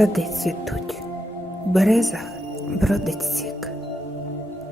сади цвітуть, в березах бродить сік.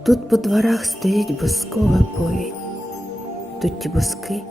Тут по дворах стоїть бускова повінь, тут ті буски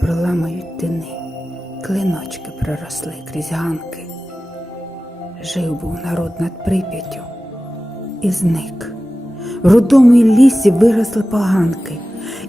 проламують тини, клиночки проросли крізь ганки. Жив був народ над Прип'яттю і зник. В рудому лісі виросли поганки,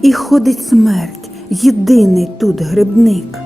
і ходить смерть, єдиний тут грибник.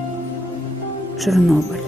Чорнобиль,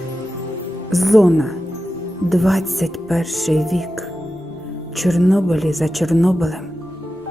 зона, 21 вік. Чорнобилі за Чорнобилем,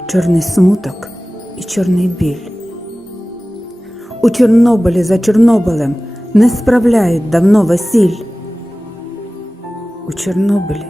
чорний смуток і чорний біль. У Чорнобилі за Чорнобилем не справляють давно весіль. У Чорнобилі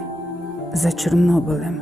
за Чорнобилем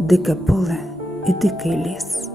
дике поле і дикий ліс.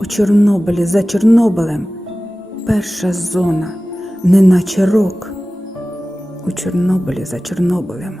У Чорнобилі за Чорнобилем перша зона, неначе рок. У Чорнобилі за Чорнобилем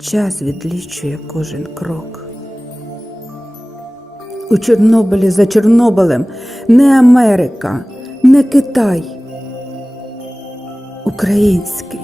час відлічує кожен крок. У Чорнобилі за Чорнобилем не Америка, не Китай. Український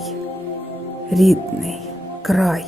рідний край.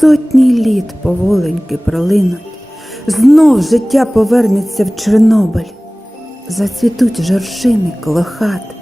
Сотні літ поволеньки пролинуть, знов життя повернеться в Чорнобиль, зацвітуть жоржини коло хат,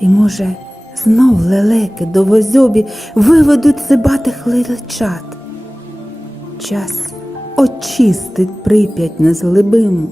і, може, знов лелеки до возьобі виведуть зибатих лиличат. Час очистить прип'ять незглибиму,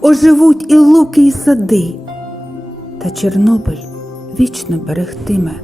оживуть і луки, і сади, та Чорнобиль вічно берегтиме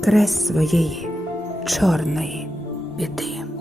крес своєї чорної біди.